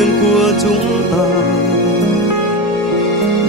mơ của chúng ta.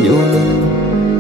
Nhiều lần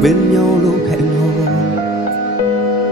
bên nhau lúc hẹn hò,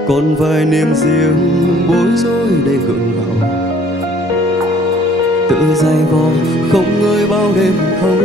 còn vài niềm riêng bối rối đầy gượng gạo. Tự dày vò không ngơi bao đêm thâu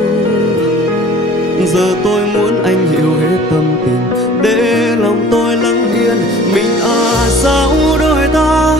giờ tôi muốn anh hiểu hết tâm tình, để lòng tôi lắng yên mình à sao đôi ta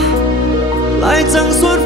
lại chẳng xuất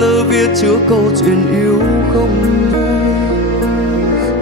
lỡ viết chứa câu chuyện yêu không vui.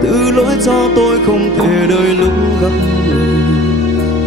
Tự lỗi cho tôi không thể đợi lúc gặp người.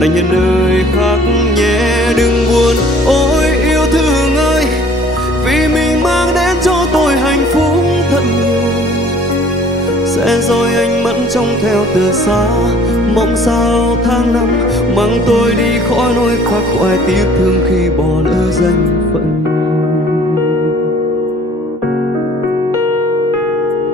Đành nhận đời khác nhé đừng buồn. Ôi, yêu thương ơi, vì mình mang đến cho tôi hạnh phúc thật nhiều. Sẽ rồi anh mẫn trông theo từ xa. Mong sao tháng năm, mang tôi đi khỏi nỗi khắc khoải tiếc thương khi bỏ lỡ danh phận.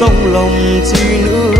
Trong lòng chi nữa.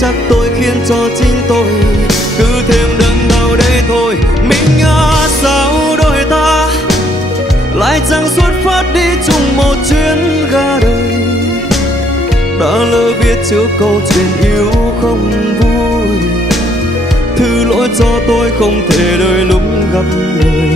Chắc tôi khiến cho chính tôi cứ thêm đớn đau đây thôi. Mình à sao đôi ta? Lại chẳng xuất phát đi chung một chuyến ga đời. Đã lỡ viết trước câu chuyện yêu không vui. Thứ lỗi cho tôi không thể đợi lúc gặp người.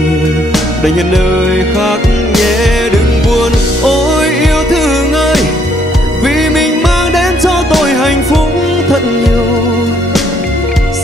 Đành nhận nơi khác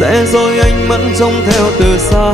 sẽ rồi anh mẫn trông theo từ xa.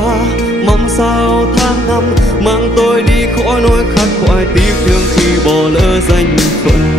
Mong sao tháng năm mang tôi đi khỏi nỗi khắc khoải tiếc thương khi bỏ lỡ danh phận.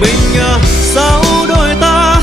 Mình à sao đôi ta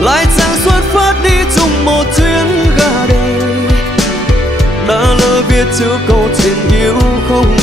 lại chẳng xuất phát đi chung một chuyến ga đời đã lỡ viết chữ câu chuyện yêu không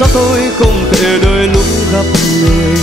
sao cho tôi không thể đôi lúc gặp người.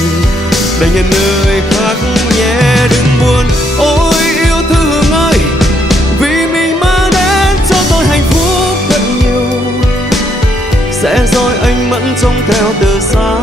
Đành nhận nơi khác nhé, đừng buồn. Ôi, yêu thương ơi, vì mình mang đến, cho tôi hạnh phúc thật nhiều. Sẽ rồi anh mẫn trông theo từ xa.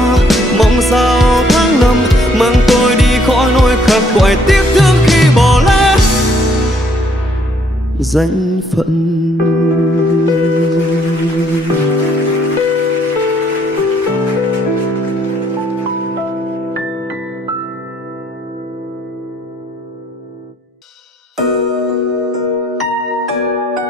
Mong sao tháng năm, mang tôi đi khỏi nỗi khắc khoải tiếc thương khi bỏ lỡ danh phận.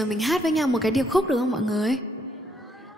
Giờ mình hát với nhau một cái điệp khúc được không mọi người?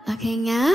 Ok nhá.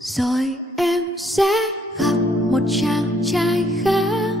Rồi em sẽ gặp một chàng trai khác,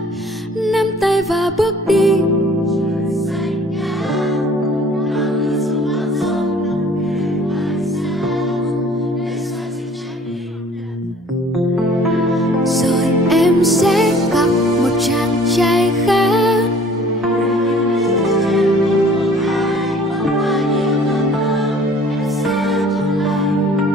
Nắm tay và bước đi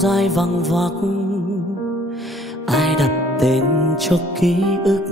dài vằng vặc. Ai đặt tên cho ký ức?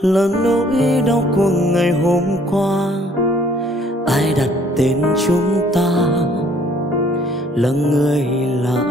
Là nỗi đau của ngày hôm qua. Ai đặt tên chúng ta? Là người lạ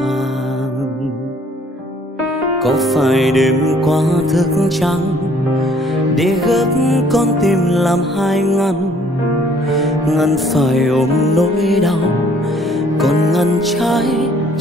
có phải đêm qua thức trắng để gấp con tim làm hai ngăn? Ngăn phải ôm nỗi đau, còn ngăn trái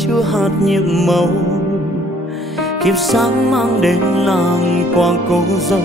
chưa hạt nhiệm màu. Kiếp sáng mang đến làng qua cô dâu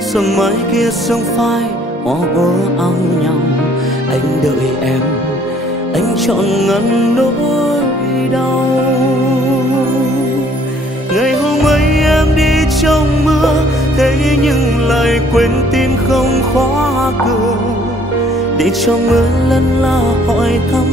sớm mai kia sương phai, hoa vỡ áo nhau anh đợi em, anh chọn ngăn nỗi đau. Ngày hôm ấy em đi trong mưa, thấy những lời quên tim không khóa cửa để cho mưa lân la hỏi thăm,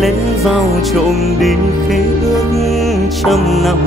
lén vào trộm đi khế ước trăm năm.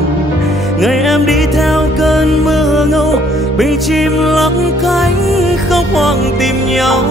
Ngày em đi theo cơn mưa ngâu bình chim lắc cánh khóc hoang tìm nhau.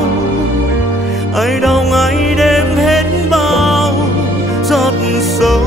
Ai đau ngày đêm hết bao giọt sâu.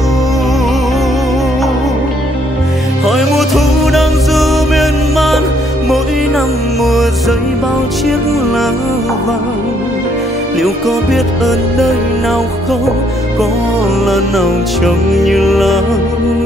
Hỏi mùa thu đang du miên man, mỗi năm mùa rơi bao chiếc lá vàng liệu có biết ơn nơi nào không? Có là nào trông như lá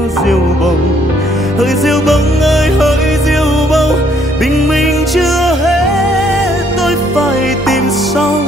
diêu bông hỡi diêu bông ơi, hỡi diêu bông bình minh chưa hết, tôi phải tìm sau.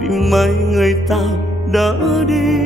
Vì mấy người ta đã đi.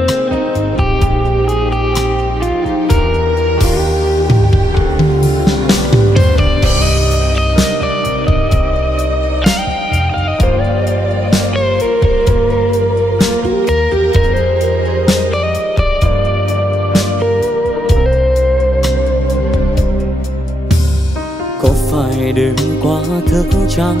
Trắng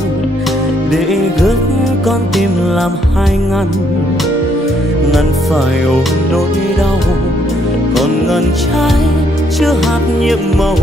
để gớt con tim làm hai ngăn. Ngăn phải ôm nỗi đau, còn ngăn trái chưa hạt nhiệm màu.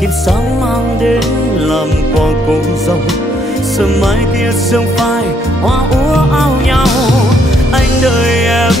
Kim sáng mang đến làm quà cô dâu sớm mai kia sương phai, hoa úa ao nhau. Anh đợi em,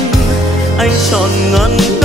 anh chọn ngăn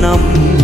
năm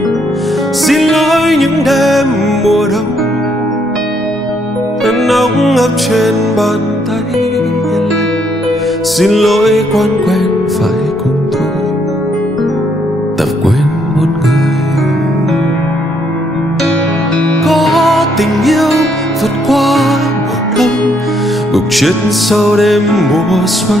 chuyện sau đêm mùa xuân,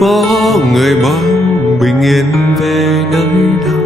có người mang bình yên về nơi nào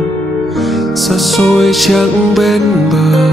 xa xôi chẳng bên bờ,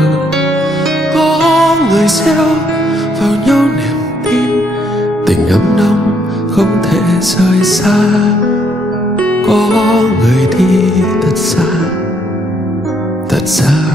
có người gieo vào nhau niềm tin. Tình ấm nóng không thể rời xa, có người đi thật xa thật xa.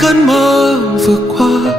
Cơn mơ vừa qua.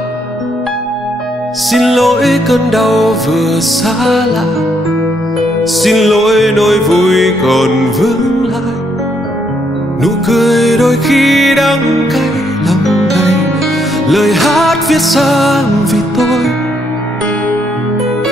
Xin lỗi cơn đau vừa xa lạ. Xin lỗi nỗi vui còn vương lại. Nụ cười đôi khi đắng cay lòng này lời hát viết sang vì tôi.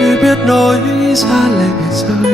Vì biết nói ra lệ rơi.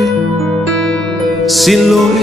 Xin lỗi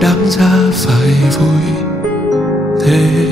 đáng ra phải vui. Thế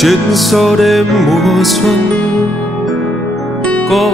trên sau đêm mùa xuân, có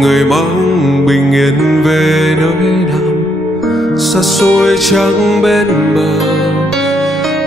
người mong bình yên về nơi nào xa xôi chẳng bên bờ.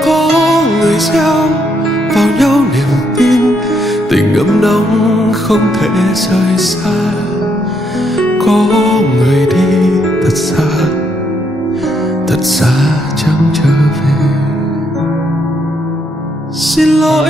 Có người gieo vào nhau niềm tin, tình ấm nóng không thể rời xa. Có người đi thật xa thật xa chẳng chờ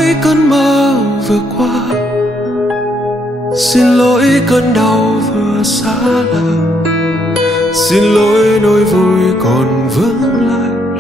lỗi cơn mơ vừa qua. Xin lỗi cơn đau vừa xa. Lạ xin lỗi nỗi vui còn vướng lại.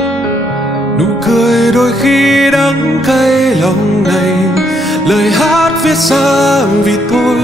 Nụ cười đôi khi đắng cay lòng này. Lời hát viết ra vì tôi.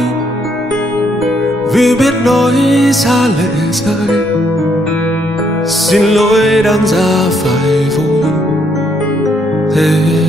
Vì biết nói ra lệ rơi xin lỗi đáng ra phải vui. Thế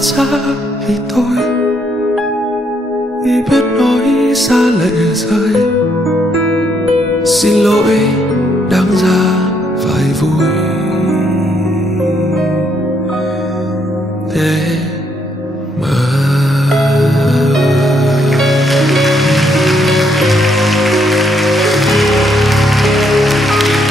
hát ra vì tôi. Vì biết nói ra lệ rơi xin lỗi, đáng ra phải vui.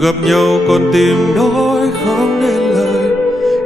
gặp nhau còn tìm nói không nên lời.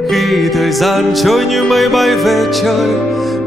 Khi thời gian trôi như mây bay về trời,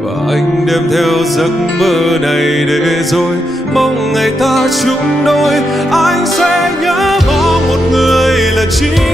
và anh đem theo giấc mơ này để rồi mong ngày ta chung đôi. Anh sẽ nhớ có một người là chính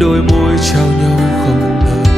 đôi môi trao nhau không lời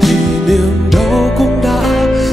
thì niềm đau cũng đã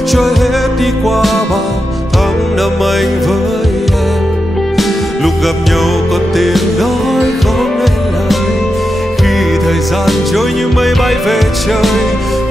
trôi hết đi qua bao tháng năm anh với em. Lúc gặp nhau còn tim nói không nên lời. Khi thời gian trôi như mây bay về trời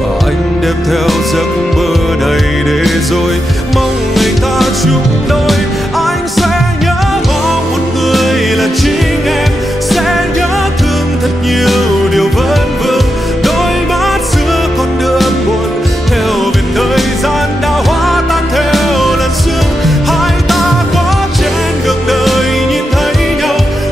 và anh đem theo giấc mơ này để rồi. Mong ngày ta chung đôi, anh sẽ nhớ mong một người là chính em, sẽ nhớ thương thật nhiều.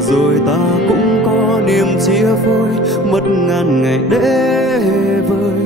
rồi ta cũng có niềm chia phôi mất ngàn ngày để vơi.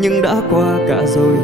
Nhưng đã qua cả rồi,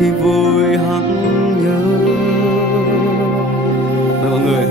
khi vui hẳn nhớ. Mời mọi người,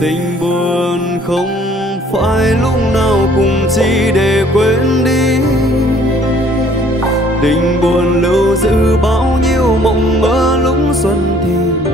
tình buồn không phải lúc nào cùng chi để quên đi. Tình buồn lưu giữ bao nhiêu mộng mơ lúc xuân thì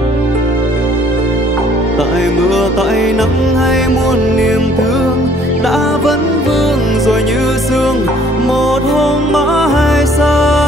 tại mưa tại nắng hay muôn niềm thương, đã vẫn vương rồi như sương, một hôm mãi xa.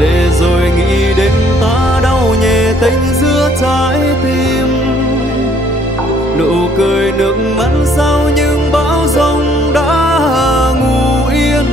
Để rồi nghĩ đến ta đau nhẹ tênh giữa trái tim. Nụ cười nước mắt sao nhưng bão giông đã ngủ yên,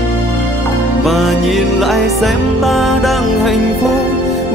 và nhìn lại xem ta đang hạnh phúc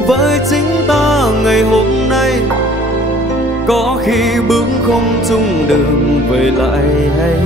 với chính ta ngày hôm nay. Có khi bước không chung đường về lại hay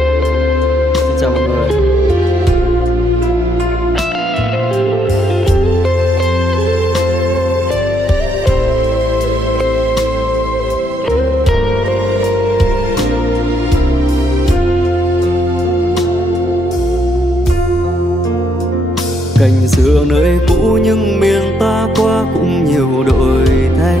cũ nhưng miền ta qua cũng nhiều đổi thay.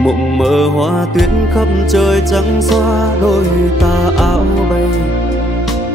Mộng mơ hoa tuyết khắp trời trắng xóa đôi ta áo bay.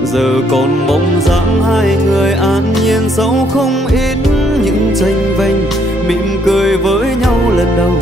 Giờ còn mong dáng hai người an nhiên dẫu không ít những tranh vênh mỉm cười với nhau lần đầu,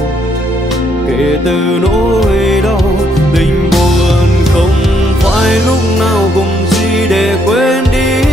kể từ nỗi đau. Tình buồn không phải lúc nào cùng chi để quên đi.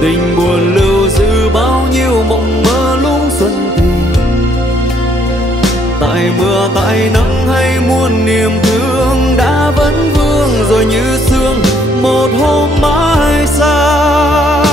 Tình buồn lưu tại mưa tại nắng hay muôn niềm thương đã vẫn vương rồi như sương, một hôm mãi xa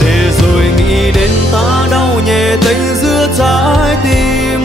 để rồi nghĩ đến ta đau nhẹ tênh giữa trái tim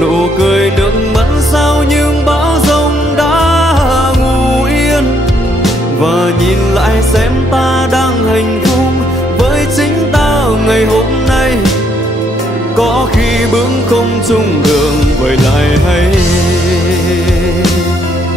nụ cười nước mắt sao nhưng bão giông đã ngủ yên và nhìn lại xem ta đã. Có khi bước không chung đường về lại hay.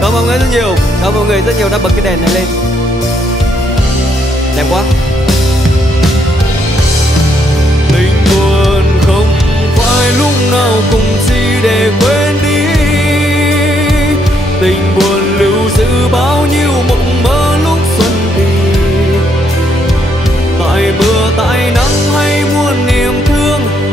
Cảm ơn mọi người rất nhiều. Cảm ơn mọi người rất nhiều đã bật cái đèn này lên. Đẹp quá. Tình buồn không phải lúc nào cùng chỉ để quên.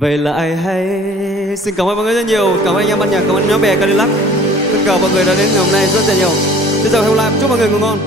Vậy lại hay? Xin cảm ơn mọi người rất nhiều. Cảm ơn anh em ban nhạc, cảm ơn nhóm bè Cadillac. Tất cả mọi người đã đến ngày hôm nay rất là nhiều. Xin chào hẹn lại. Chúc mọi người ngủ ngon.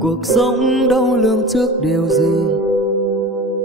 Cuộc sống đau lường trước điều gì?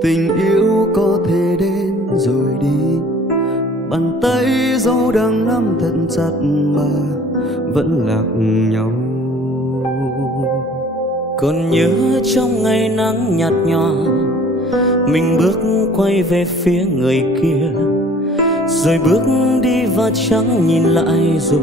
Tình yêu có thể đến rồi đi. Bàn tay dấu đang nắm thật chặt mà vẫn lạc nhau. Còn nhớ trong ngày nắng nhạt nhòa, mình bước quay về phía người kia. Rồi bước đi và chẳng nhìn lại dù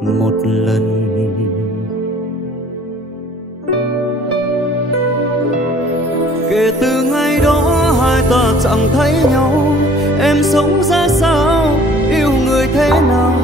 một lần. Chẳng thấy nhau. Em sống ra sao? Yêu người thế nào?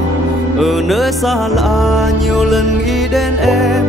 Ở nơi xa lạ, nhiều lần nghĩ đến em.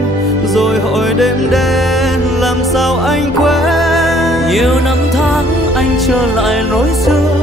Rồi hỏi đêm đen, làm sao anh quên? Nhiều năm tháng anh trở lại nỗi xưa.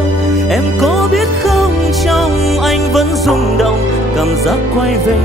Em có biết không? Trong anh vẫn rung động. Cảm giác quay về,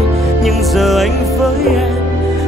nhưng giờ anh với em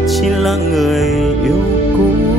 chỉ là người yêu cũ.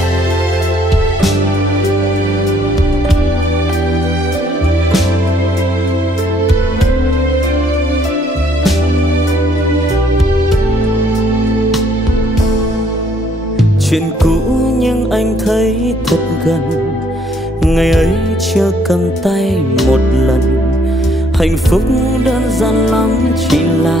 Là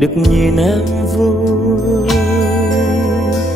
được nhìn em vui.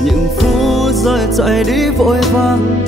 Những phút rơi chạy đi vội vàng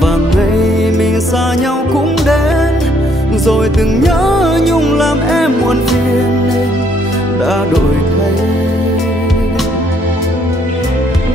và ngày mình xa nhau cũng đến. Rồi từng nhớ nhung làm em muộn phiền nên đã đổi thay.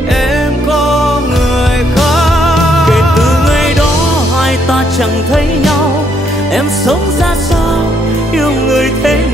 Em có người khác. Kể từ ngày đó hai ta chẳng thấy nhau. Em sống ra sao, yêu người thế nào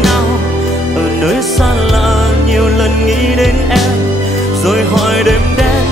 nơi xa lạ, nhiều lần nghĩ đến em, rồi hỏi đêm đen,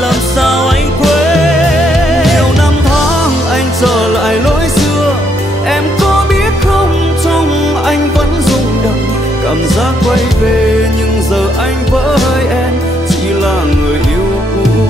làm sao anh quên? Nhiều năm tháng anh trở lại lối xưa, em có biết không? Trong anh vẫn rung động, cảm giác quay về, nhưng giờ anh với em, chỉ là người yêu cũ.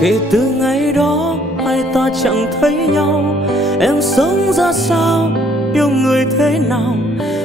Kể từ ngày đó hai ta chẳng thấy nhau, em sống ra sao, yêu người thế nào?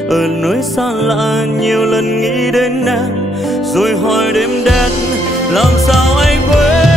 Ở nơi xa lạ nhiều lần nghĩ đến em rồi hỏi đêm đen làm sao anh quên?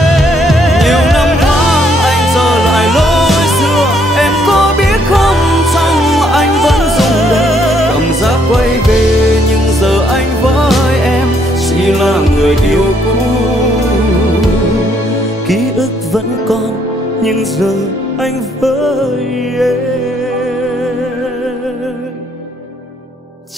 Nhiều năm tháng anh giờ lại lối xưa em có biết không trong anh vẫn rung động? Cảm giác quay về nhưng giờ anh với em chỉ là người yêu cũ. Ký ức vẫn còn nhưng giờ anh với em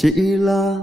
chỉ là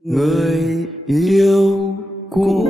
người yêu cũ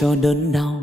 cho đớn đau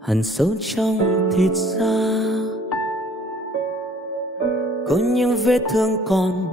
hằn sâu trong thịt da. Có những vết thương còn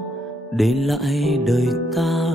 để lại đời ta.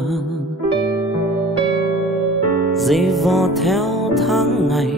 Dây vò theo tháng ngày,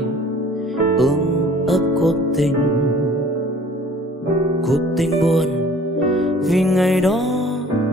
ôm ấp cuộc tình. Cuộc tình buồn vì ngày đó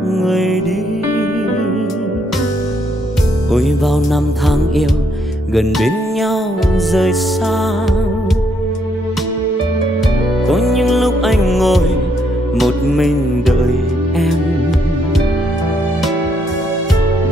người đi. Ôi bao năm tháng yêu gần bên nhau rời xa. Có những lúc anh ngồi một mình đợi em.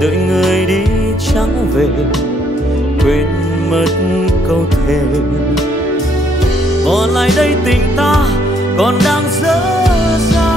Đợi người đi trắng về, quên mất câu thề. Bỏ lại đây tình ta còn đang dở dang.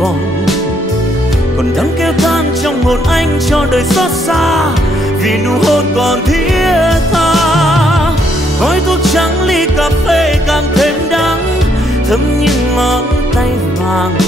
Còn còn đang kêu than trong hồn anh cho đời xót xa, vì nụ hôn còn thiết tha. Khói thuốc trắng ly cà phê càng thêm đắng, thấm những ngón tay vàng.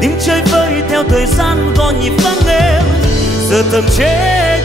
Tim chơi vơi theo thời gian gõ nhịp vang êm giờ thầm chết.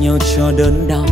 Nhau cho đớn đau,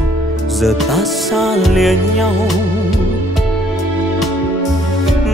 giờ ta xa lìa nhau.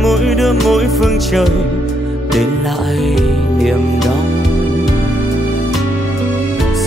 Mỗi đứa mỗi phương trời để lại niềm đau.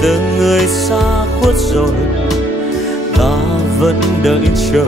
Giờ người xa khuất rồi, ta vẫn đợi chờ.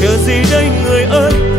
Chờ gì đây người ơi?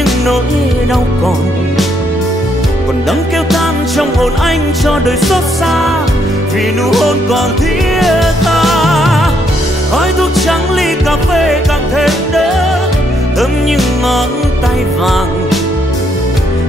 Những nỗi đau còn. Còn đắng kêu tan trong hồn anh cho đời xót xa, vì nụ hôn còn thiết tha. Khói thuốc trắng ly cà phê càng thêm đớn thơm những ngón tay vàng.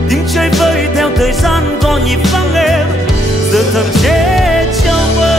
Tiếng chơi vơi theo thời gian có nhịp vang êm giờ thầm chế trong vơi.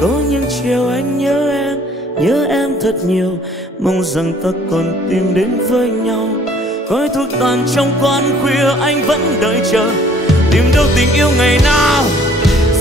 Có những chiều anh nhớ em nhớ em thật nhiều mong rằng ta còn tìm đến với nhau. Khói thuốc tàn trong quán khuya, anh vẫn đợi chờ. Tìm đâu tình yêu ngày nào,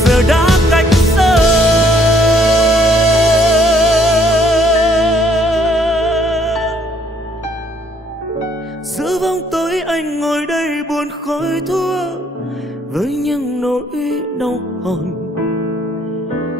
giờ đã cách xa. Giữa bóng tối anh ngồi đây buồn khói thuốc, với những nỗi đau hòn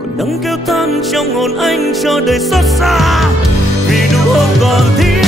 còn đắng kêu than trong hồn anh cho đời xót xa vì nụ hôn còn thiết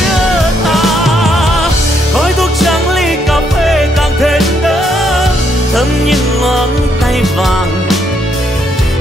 tha. Khói thuốc trắng ly cà phê càng thêm đỡ thấm những ngón tay vàng.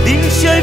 Tiếng chơi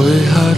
tôi hát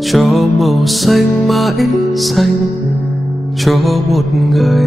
cho màu xanh mãi xanh, cho một người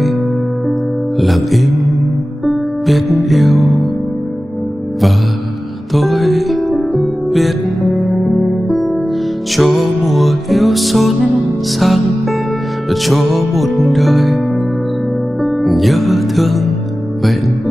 lặng im biết yêu và tôi biết. Cho mùa yêu xốn sang cho một đời nhớ thương vẹn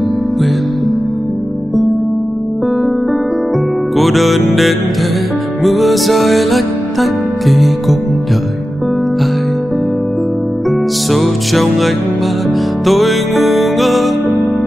cô đơn đến thế, mưa rơi lách tách kỳ cục đời ai. Sâu trong ánh mắt, tôi ngu ngơ,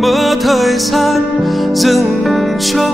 mơ thời gian dừng trôi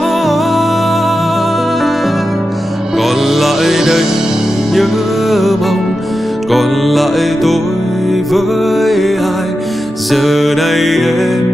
còn lại đây nhớ mong, còn lại tôi với ai. Giờ này em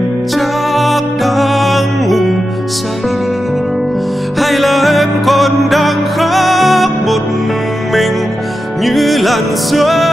như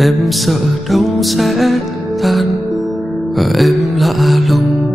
em sợ đông sẽ tan, và em lạ lùng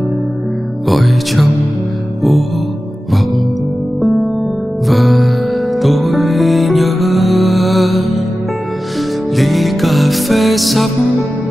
gọi trong vô vọng và tôi nhớ ly cà phê sắp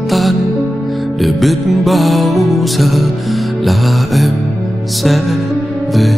tan, để biết bao giờ là em sẽ về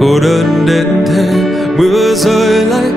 cô đơn đến thế, mưa rơi lạnh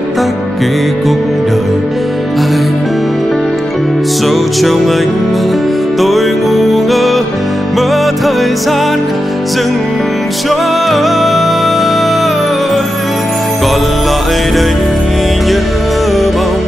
ký cuộc đời anh. Sâu trong ánh mắt tôi ngu ngơ, mơ thời gian dừng trôi. Còn lại đây nhớ mong,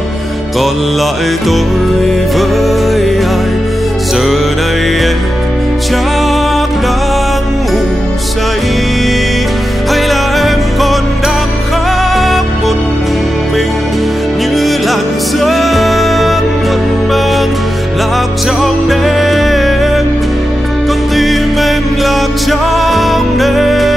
còn lại tôi với ai? Giờ này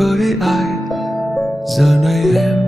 với ai? Giờ này em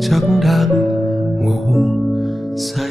chắc đang ngủ say.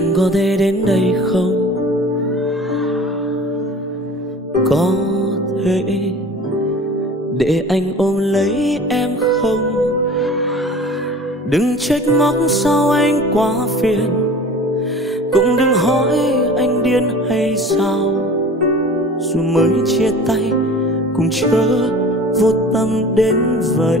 Vô tâm đến vậy.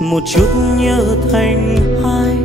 Một chút nhớ thành hai,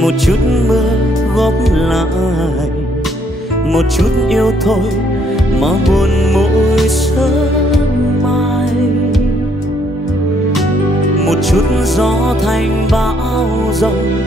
một chút mưa góp lại. Một chút yêu thôi mà buồn mỗi sớm mai. Một chút gió thành bão rộng,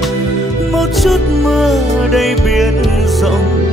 một chút mưa đầy biển rộng.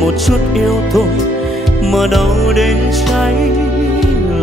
Một chút yêu thôi mà đau đến cháy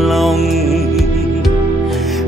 lòng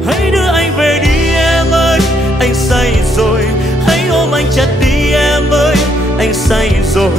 hãy đưa anh về đi em ơi, anh say rồi hãy ôm anh chặt đi em ơi, anh say rồi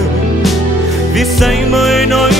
vì say mới nói.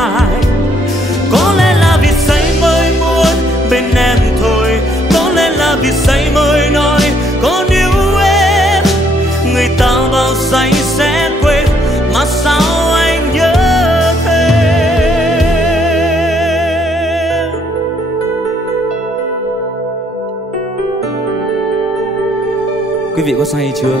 Vị có say chưa?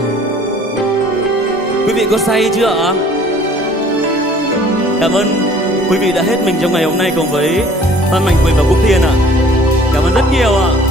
Quý vị có say chưa ạ? Cảm ơn quý vị đã hết mình trong ngày hôm nay cùng với Phan Mạnh Quỳnh và Quốc Thiên ạ. Cảm ơn rất nhiều ạ. à.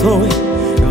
Thôi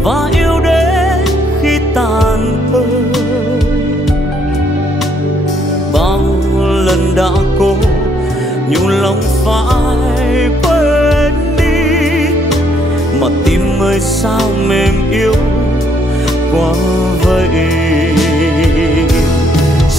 và yêu đến khi tàn hơi bao lần đã cố nhủ lòng phải quên đi, mà tim ơi sao mềm yếu quá vậy?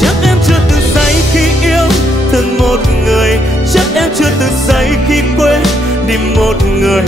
Chắc em chưa từng say khi yêu thương một người chắc em chưa từng say khi quên đi một người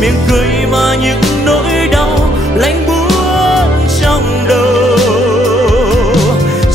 miệng cười mà những nỗi đau lạnh buốt trong đầu.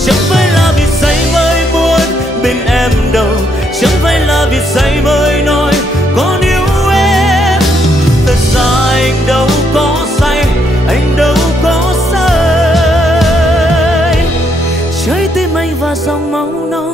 Chẳng phải là vì say mới muốn bên em đâu, chẳng phải là vì say mới nói còn yêu em. Thật ra anh đâu có say, anh đâu có say. Trái tim anh và dòng máu nó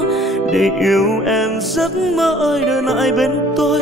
để yêu em giấc mơ ơi đợi lại bên tôi,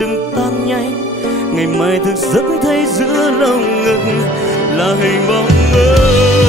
đừng tan nhanh ngày mai thức giấc thấy giữa lòng ngực là hình bóng người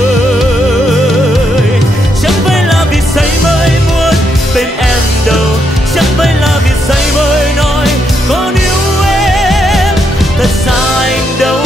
chẳng phải là vì say mới muốn bên em đâu, chẳng phải là vì say mới nói còn yêu em, thật xa anh đâu.